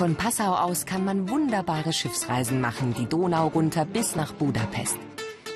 Von Passau aus kann man wunderbare Schiffsreisen machen, die Donau runter bis nach Budapest.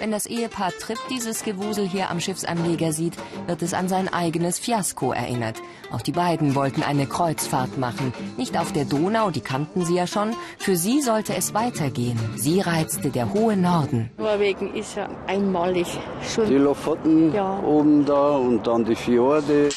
Wenn das Ehepaar Tripp dieses Gewusel hier am Schiffsanleger sieht, wird es an sein eigenes Fiasko erinnert. Auch die beiden wollten eine Kreuzfahrt machen. Nicht auf der Donau, die kannten sie ja schon. Für sie sollte es weitergehen. Sie reizte der hohe Norden. Norwegen ist ja einmalig. Schon. Die Lofoten ja. oben da und dann die Fjorde.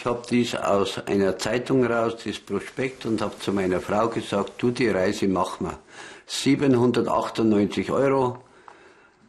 Ich habe dies aus einer Zeitung raus, das Prospekt, und habe zu meiner Frau gesagt, du, die Reise machen wir. 798 Euro.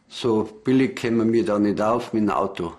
So billig kämen wir da nicht auf mit dem Auto.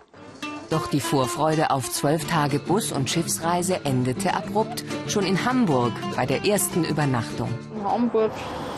Doch die Vorfreude auf zwölf Tage Bus- und Schiffsreise endete abrupt, schon in Hamburg bei der ersten Übernachtung. In Hamburg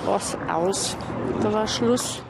war es aus, da war Schluss.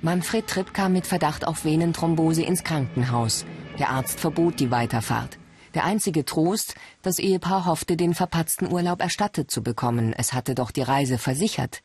Manfred Tripp kam mit Verdacht auf Venenthrombose ins Krankenhaus. Der Arzt verbot die Weiterfahrt. Der einzige Trost, das Ehepaar hoffte, den verpatzten Urlaub erstattet zu bekommen. Es hatte doch die Reise versichert.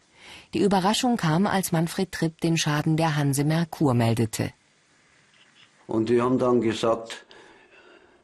Die Überraschung kam, als Manfred Tripp den Schaden der Hanse Merkur meldete. Und die haben dann gesagt,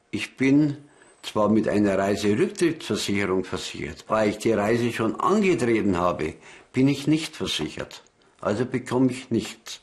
ich bin zwar mit einer Reiserücktrittsversicherung versichert, weil ich die Reise schon angetreten habe, bin ich nicht versichert. Also bekomme ich nichts.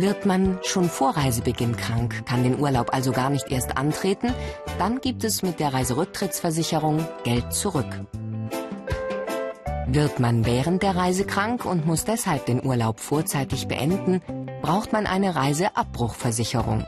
Wird man schon vor Reisebeginn krank, kann den Urlaub also gar nicht erst antreten, dann gibt es mit der Reiserücktrittsversicherung Geld zurück. Wird man während der Reise krank und muss deshalb den Urlaub vorzeitig beenden, braucht man eine Reiseabbruchversicherung.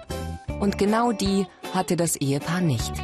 Und genau die hatte das Ehepaar nicht.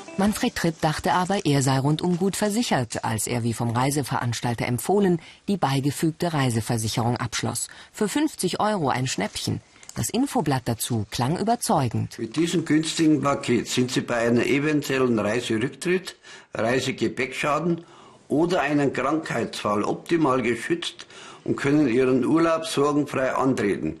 Manfred Tripp dachte aber, er sei rundum gut versichert, als er wie vom Reiseveranstalter empfohlen die beigefügte Reiseversicherung abschloss. Für 50 Euro ein Schnäppchen. Das Infoblatt dazu klang überzeugend. Mit diesem günstigen Paket sind Sie bei einer eventuellen Reiserücktritt, Reisegepäckschaden oder einen Krankheitsfall optimal geschützt und können ihren Urlaub sorgenfrei antreten.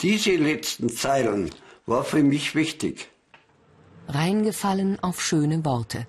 Diese letzten Zeilen war für mich wichtig. Reingefallen auf schöne Worte.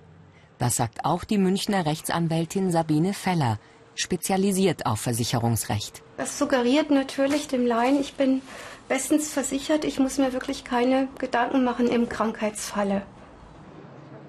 Das sagt auch die Münchner Rechtsanwältin Sabine Feller, spezialisiert auf Versicherungsrecht. Das suggeriert natürlich dem Laien, ich bin bestens versichert, ich muss mir wirklich keine Gedanken machen im Krankheitsfalle.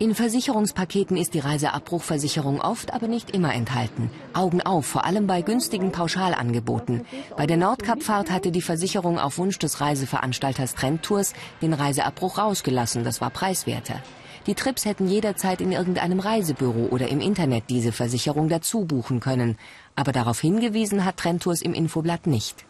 In Versicherungspaketen ist die Reiseabbruchversicherung oft, aber nicht immer enthalten. Augen auf, vor allem bei günstigen Pauschalangeboten. Bei der Nordkap-Fahrt hatte die Versicherung auf Wunsch des Reiseveranstalters Trendtours den Reiseabbruch rausgelassen. Das war preiswerter. Die Trips hätten jederzeit in irgendeinem Reisebüro oder im Internet diese Versicherung dazu buchen können. Aber darauf hingewiesen hat Trendtours im Infoblatt nicht.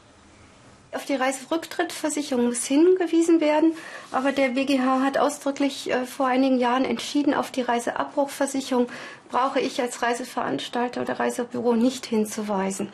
Auf die Reiserücktrittversicherung muss hingewiesen werden, aber der BGH hat ausdrücklich äh, vor einigen Jahren entschieden, auf die Reiseabbruchversicherung brauche ich als Reiseveranstalter oder Reisebüro nicht hinzuweisen.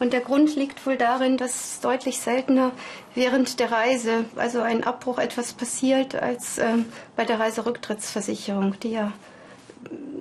Und der Grund liegt wohl darin, dass deutlich seltener während der Reise, also ein Abbruch, etwas passiert, als ähm, bei der Reiserücktrittsversicherung, die ja,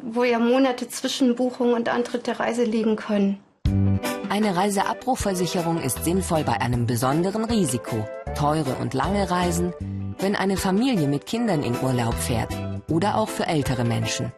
wo ja Monate zwischen Buchung und Antritt der Reise liegen können. Eine Reiseabbruchversicherung ist sinnvoll bei einem besonderen Risiko, teure und lange Reisen, wenn eine Familie mit Kindern in Urlaub fährt oder auch für ältere Menschen.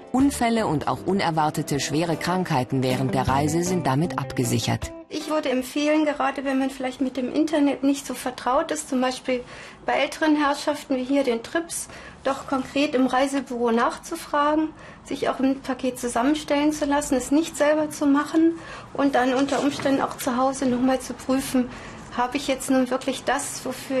Unfälle und auch unerwartete schwere Krankheiten während der Reise sind damit abgesichert. Ich würde empfehlen, gerade wenn man vielleicht mit dem Internet nicht so vertraut ist, zum Beispiel bei älteren Herrschaften wie hier den Trips, doch konkret im Reisebüro nachzufragen, sich auch ein Paket zusammenstellen zu lassen, es nicht selber zu machen und dann unter Umständen auch zu Hause nochmal zu prüfen, habe ich jetzt nun wirklich das, wofür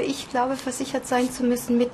ich glaube, versichert sein zu müssen, mit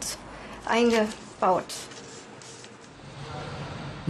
eingebaut.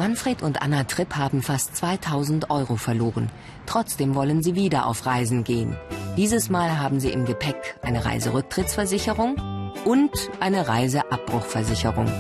Manfred und Anna Tripp haben fast 2000 Euro verloren. Trotzdem wollen sie wieder auf Reisen gehen. Dieses Mal haben sie im Gepäck eine Reiserücktrittsversicherung und eine Reiseabbruchversicherung.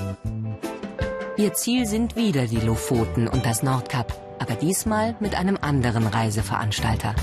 Ihr Ziel sind wieder die Lofoten und das Nordkap, aber diesmal mit einem anderen Reiseveranstalter.